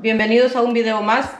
bienvenidos a un video más.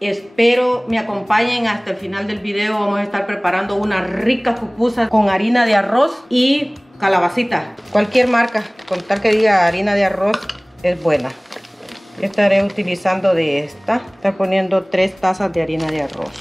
Espero me acompañen hasta el final del video. Vamos a estar preparando una rica pupusa con harina de arroz y calabacita. Cualquier marca, con tal que diga harina de arroz, es buena. Estaré utilizando de esta. Estar poniendo tres tazas de harina de arroz.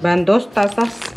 Van dos tazas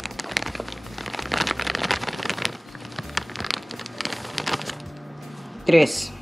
Tres.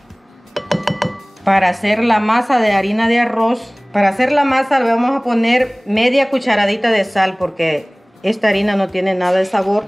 Para hacer la masa de harina de arroz, para hacer la masa le vamos a poner media cucharadita de sal porque esta harina no tiene nada de sabor.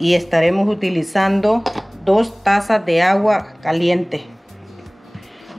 Y estaremos utilizando dos tazas de agua caliente.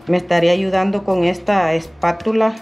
Me estaría ayudando con esta espátula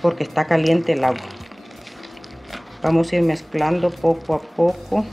porque está caliente el agua. Vamos a ir mezclando poco a poco.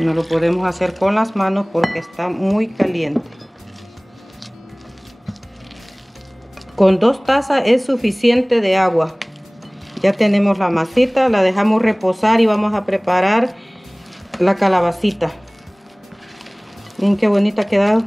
No lo podemos hacer con las manos porque está muy caliente. Con dos tazas es suficiente de agua. Ya tenemos la masita, la dejamos reposar y vamos a preparar la calabacita. Miren qué bonita ha quedado.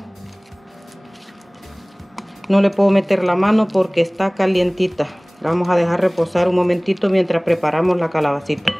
No le puedo meter la mano porque está calientita. La vamos a dejar reposar un momentito mientras preparamos la calabacita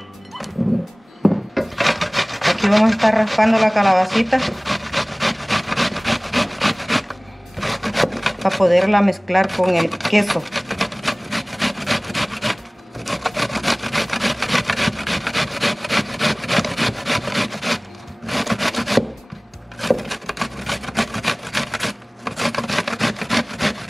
vamos a estar raspando la calabacita para poderla mezclar con el queso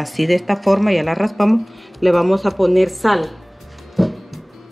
así de esta forma ya la raspamos le vamos a poner sal.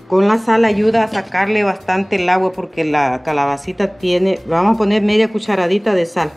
Con la sal ayuda a sacarle bastante el agua porque la calabacita tiene vamos a poner media cucharadita de sal.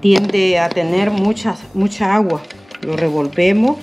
Tiende a tener mucha, mucha agua. Lo revolvemos.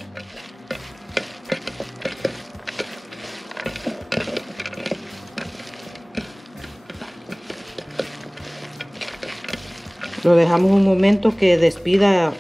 Lo dejamos un momento que despida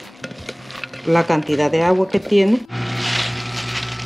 la cantidad de agua que tiene.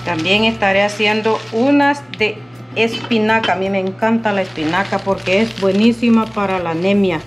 También estaré haciendo unas de espinaca. A mí me encanta la espinaca porque es buenísima para la anemia.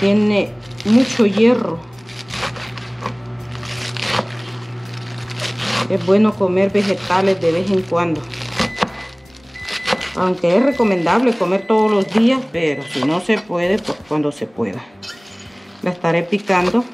Tiene mucho hierro. Es bueno comer vegetales de vez en cuando. Aunque es recomendable comer todos los días, pero si no se puede, pues cuando se pueda. La estaré picando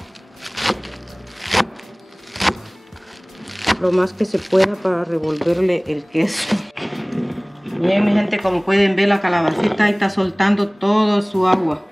lo más que se pueda para revolverle el queso. Bien, mi gente, como pueden ver, la calabacita está soltando toda su agua.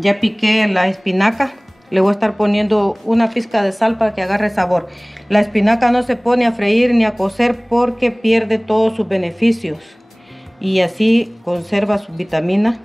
Ya piqué la espinaca. Le voy a estar poniendo una pizca de sal para que agarre sabor. La espinaca no se pone a freír ni a cocer porque pierde todos sus beneficios. Y así conserva sus vitaminas.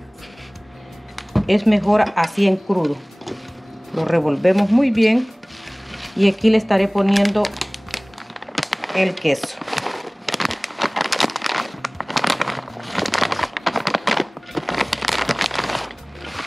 Es mejor así en crudo. Lo revolvemos muy bien. Y aquí le estaré poniendo el queso.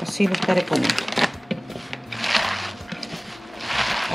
Así lo estaré poniendo.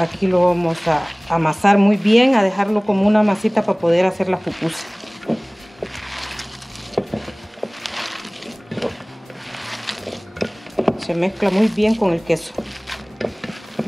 Aquí lo vamos a amasar muy bien, a dejarlo como una masita para poder hacer la pupusa. Se mezcla muy bien con el queso.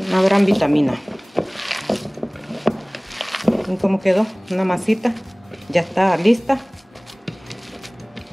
Una gran vitamina cómo quedó una masita ya está lista.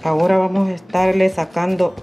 Ahora vamos a estarle sacando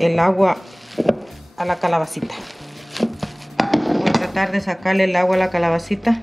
el agua a la calabacita. Voy a tratar de sacarle el agua a la calabacita.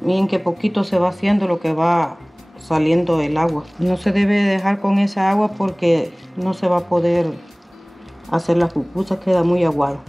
Miren que poquito se va haciendo lo que va saliendo el agua. No se debe dejar con esa agua porque no se va a poder hacer la pupusa queda muy aguado.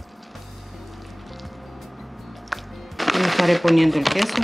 Estaré poniendo el queso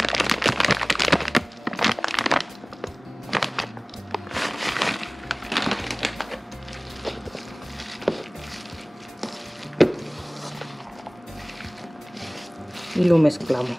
lo mezclamos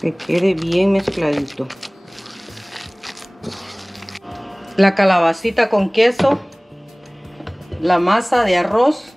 que quede bien mezcladito la calabacita con queso la masa de arroz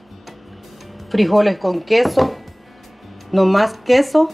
frijoles con queso, no más queso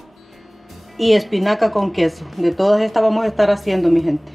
y espinaca con queso. De todas estas vamos a estar haciendo, mi gente.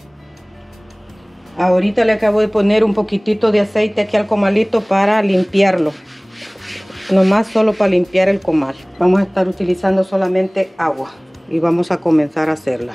Ahorita le acabo de poner un poquitito de aceite aquí al comalito para limpiarlo. Nomás solo para limpiar el comal. Vamos a estar utilizando solamente agua. Y vamos a comenzar a hacerla.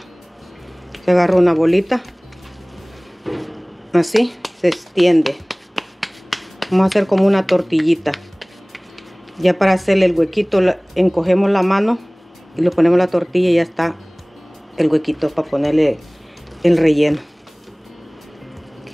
Se agarra una bolita. Así se extiende. Vamos a hacer como una tortillita. Ya para hacerle el huequito, encogemos la mano y le ponemos la tortilla y ya está el huequito para ponerle el relleno.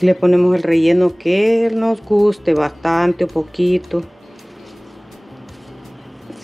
Le ponemos el relleno que nos guste, bastante o poquito.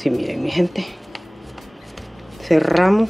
Sí, miren mi gente. Cerramos.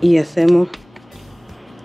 Y hacemos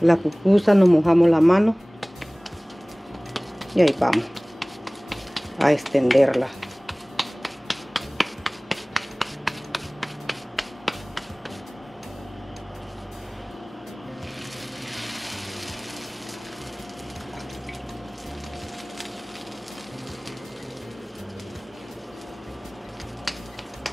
la pupusa, nos mojamos la mano. Y ahí vamos a extenderla.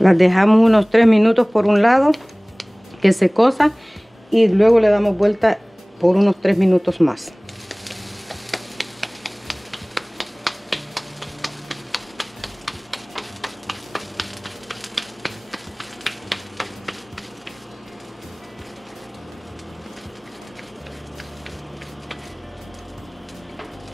Las dejamos unos 3 minutos por un lado que se cosa y luego le damos vuelta por unos 3 minutos más.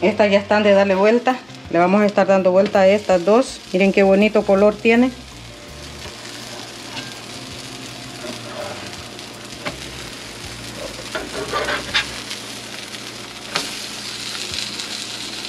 Estas ya están de darle vuelta. Le vamos a estar dando vuelta a estas dos. Miren qué bonito color tiene.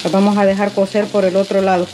Las vamos a dejar cocer por el otro lado.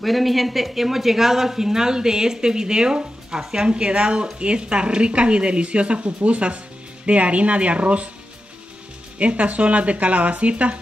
Bueno mi gente, hemos llegado al final de este video. Así han quedado estas ricas y deliciosas pupusas de harina de arroz. Estas son las de calabacita.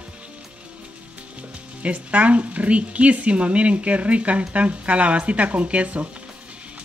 Están riquísimas. Miren qué ricas están. Calabacita con queso.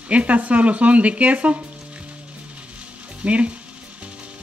Estas solo son de queso. Miren.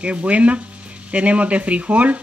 Qué buena. Tenemos de frijol.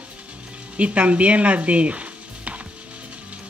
Y también las de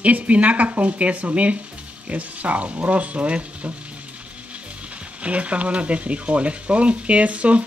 espinacas con queso. Miren. Qué sabroso esto. Y estas son las de frijoles con queso.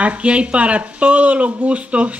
Aquí hay para todos los gustos.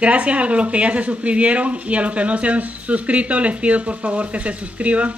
Gracias a los que ya se suscribieron y a los que no se han suscrito, les pido por favor que se suscriban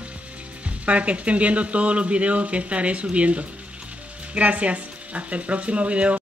para que estén viendo todos los videos que estaré subiendo. Gracias. Hasta el próximo video.